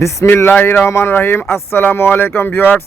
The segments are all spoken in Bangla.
বিসমিল্লাহ রহমান রহিম। আসসালামু আলাইকুম ভিউয়ার্স।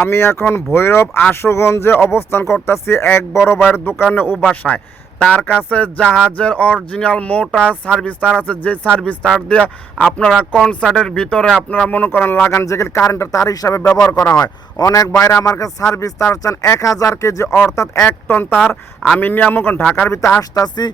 আমি এখন ভৈরব আশুগঞ্জে অবস্থান করতেছি এক বড় ভাইয়ের দোকানে ও বাসায়। তার কাছে জাহাজের অরিজিনাল মোটা সার্ভিস তার আছে। যে সার্ভিস তার দিয়ে আপনারা কনসার্টের ভিতরে আপনারা মনে করেন লাগান, যেগুলি কারেন্টের তার হিসাবে ব্যবহার করা হয়। অনেক বাইরে আমার কাছে সার্ভিস তার চান এক হাজার কেজি, অর্থাৎ এক টন তার। আমি নিয়ামকন ঢাকার ভিতরে আসতেছি।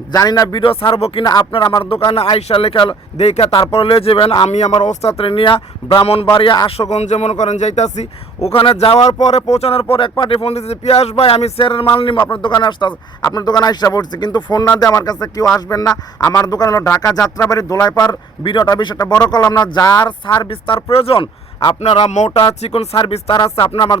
জানি না ভিডিও ছাড়বো কিনা, আপনার আমার দোকানে আইসা লেখা দেখে তারপরে লয়ে যাবেন। আমি আমার ওস্তাদরে নিয়ে ব্রাহ্মণবাড়িয়া আশুগঞ্জে মনে করেন যাইতাছি। ওখানে যাওয়ার পরে, পৌঁছানোর পর এক পার্টি ফোন দিচ্ছে পিয়াস ভাই, আমি স্যারের মাল নিব আপনার দোকানে আসতে আপনার দোকানে আইসা পড়ছি কিন্তু ফোন না দিয়ে আমার কাছে কেউ আসবেন না। আমার দোকান হলো ঢাকা যাত্রাবাড়ি দোলাইপার ভিডিওটা একটা বড় করলাম না, যার সার্ভিস তার প্রয়োজন। আপনারা মোটা চিকন সার্ভিস তার আছে, আপনার আমার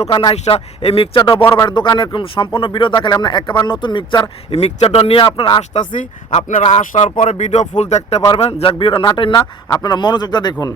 দোকানে আসা এই মিক্সারটা বড় বাড়ির দোকানের সম্পূর্ণ ভিডিও দেখালে আপনার একেবারে নতুন মিক্সচার, এই মিক্সারটা নিয়ে আপনারা আসতেছি। আপনারা আসার পরে ভিডিও ফুল দেখতে পারবেন। যাক ভিডিওটা নাটেন না, আপনারা মনোযোগটা দেখুন।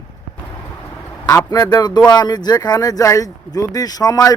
আপনাদের দোয়া আমি যেখানে যাই, যদি সময়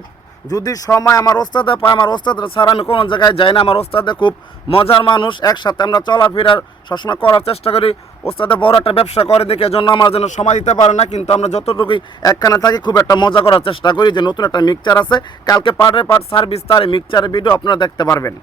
যদি সময় আমার ওস্তাদে পায়, আমার ওস্তাদ ছাড়া আমি কোনো জায়গায় যাই না। আমার ওস্তাদে খুব মজার মানুষ, একসাথে আমরা চলাফেরার সবসময় করার চেষ্টা করি। ওস্তাদে বড় একটা ব্যবসা করে দেখে জন্য আমার জন্য সময় দিতে পারে না, কিন্তু আমরা যতটুকুই একখানে থাকি, খুব একটা মজা করার চেষ্টা করি। যে নতুন একটা মিক্সচার আছে, কালকে পার্টের পার্ট সার্ভিস তার মিক্সচারের ভিডিও আপনারা দেখতে পারবেন।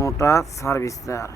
মোটা সার্ভিস তার।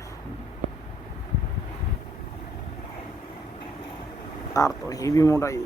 আর তো হেভি মোটাই।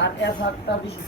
আর এক হাতটা বেশি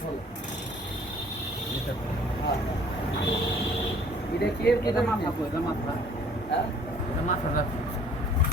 এটা কি এটা মাথা কই এটা মাথা। হ্যাঁ? এটা মাথা রাখি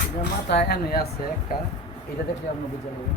এটা মাথা এনে আছে একটা। এটা দেখলে আপনি বুঝে নেবেন।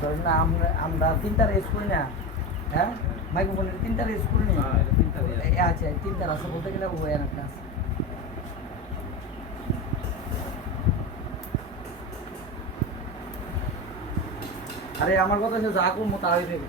ধরেন না আমরা আমরা তিনটা রেস করি না। হ্যাঁ? মাইক্রোফোনের তিনটা রেস করি না? এই আছে। তিনটা আছে বলতে গেলে ও একটা আছে। আরে আমার কথা হচ্ছে যা করব তা হয়ে যাবে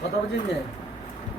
কথা বুঝিন নে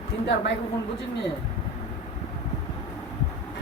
তিনটার মাইক্রোফোন বুঝিন নে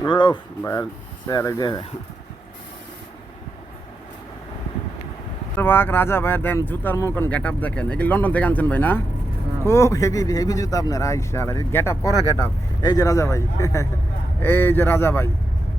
Uff, ভাই স্যার বাঘ রাজা ভাই দেন জুতার মতন গেট আপ দেখেন। এগুলি লন্ডন থেকে আনছেন ভাই না? খুব হেভি হেভি জুতা আপনার। আইসা গেট আপ করা গেট আপ এই যে রাজা ভাই। এই যে রাজা ভাই।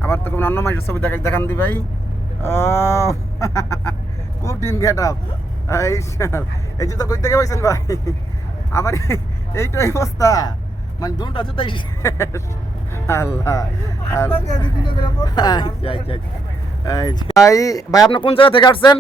আবার তো কোনো অন্য মানুষের ছবি দেখা দেখান দি ভাই। ও কঠিন গেট আপ এই। এই জুতা কই থেকে পাইছেন ভাই আমার এইটা অবস্থা মানে দুটা জুতাই। আল্লাহ। আচ্ছা, আচ্ছা, আচ্ছা। ভাই ভাই আপনি কোন জায়গা থেকে আসছেন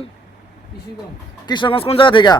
কিশোরগঞ্জ কোন জায়গা থেকে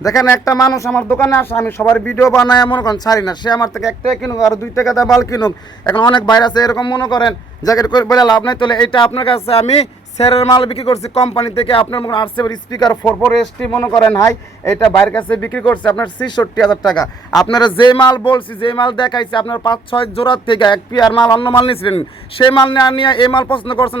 দেখেন একটা মানুষ আমার দোকানে আসে আমি সবার ভিডিও বানায় মনে করেন ছাড়ি না সে আমার থেকে এক টাকা কিনুক আর দুই টাকা দিয়ে বাল কিনুক এখন অনেক বাইরে আছে এরকম মনে করেন জ্যাকেট করে বলে লাভ নাই তাহলে এটা আপনার কাছে আমি স্যারের মাল বিক্রি করছি কোম্পানি থেকে। আপনার মনে আটশো স্পিকার ফোর ফোর এসটি মনে করেন হাই এটা বাইরের কাছে বিক্রি করছে আপনার ছেষট্টি হাজার টাকা। আপনারা যে মাল বলছি যে মাল দেখাইছে আপনার পাঁচ ছয় জোড়ার থেকে এক পিয়ার মাল অন্য মাল নিয়েছিলেন সেই মাল নেওয়া নিয়ে এই মাল পছন্দ করছেন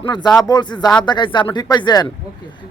আপনার যা বলছি যা দেখাইছে আপনি ঠিক পাইছেন?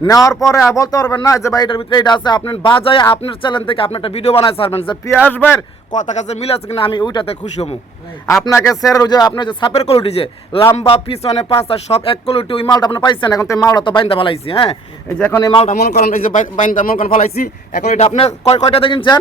নেওয়ার পরে বলতে পারবেন না যে ভাই এটার ভিতরে এটা আছে আপনি বাজায় আপনার চ্যানেল থেকে আপনি একটা ভিডিও বানায় ছাড়বেন। যে পিয়াস ভাইয়ের কথা কাছে মিল আছে কিনা আমি ওইটাতে খুশি হব আপনাকে স্যার ওই যে আপনার যে সাপের কোয়ালিটি যে লম্বা পিছনে পাঁচটা সব এক কোয়ালিটি ওই মালটা আপনি পাইছেন এখন তো মালটা তো বাইন্দা ফেলাইছি হ্যাঁ? এই যে এখন এই মালটা মনে করেন এই যে বাই- বাইন্দা মনে করেন ফেলাইছি এখন এটা আপনি কয় কয়টা কিনছেন?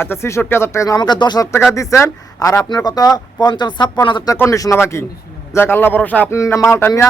আচ্ছা ছেষট্টি হাজার টাকা আমাকে দশ হাজার টাকা দিচ্ছেন আর আপনার কত? পঞ্চান্ন ছাপ্পান্ন হাজার টাকা কন্ডিশন বাকি? যাক আল্লাহ ভরসা আপনি মালটা নিয়ে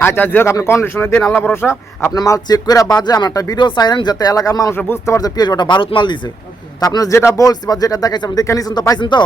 আচ্ছা যে হোক আপনি কন্ডিশনে দিন আল্লাহ ভরসা। আপনি মাল চেক করে বাজে আমার একটা ভিডিও চাইলেন যাতে এলাকার মানুষ বুঝতে পারছে পিএস ওটা ভারত মাল দিছে। তা আপনার যেটা বলছি বা যেটা দেখাইছেন আপনি দেখে নিয়েছেন তো, পাইছেন তো?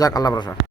যাক, আল্লাহ ভরসা।